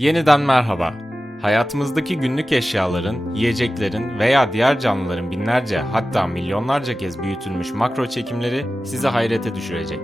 Yeniden merhaba. Hayatımızdaki günlük eşyaların, yiyeceklerin veya diğer canlıların binlerce hatta milyonlarca kez büyütülmüş makro çekimleri sizi hayrete düşürecek.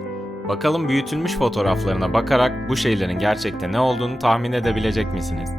Bakalım büyütülmüş fotoğraflarına bakarak bu şeylerin gerçekte ne olduğunu tahmin edebilecek misiniz?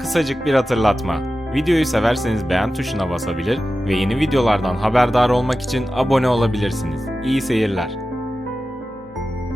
Kısacık bir hatırlatma. Videoyu severseniz beğen tuşuna basabilir ve yeni videolardan haberdar olmak için abone olabilirsiniz. İyi seyirler.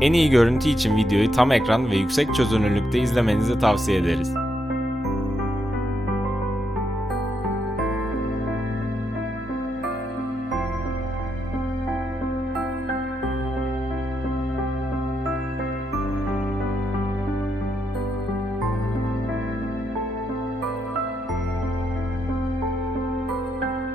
En iyi görüntü için videoyu tam ekran ve yüksek çözünürlükte izlemenizi tavsiye ederiz.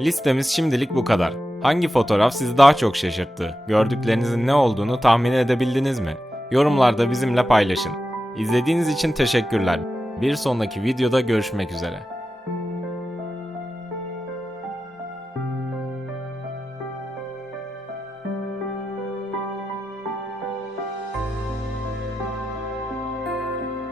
Listemiz şimdilik bu kadar. Hangi fotoğraf sizi daha çok şaşırttı? Gördüklerinizin ne olduğunu tahmin edebildiniz mi? Yorumlarda bizimle paylaşın. İzlediğiniz için teşekkürler. Bir sonraki videoda görüşmek üzere.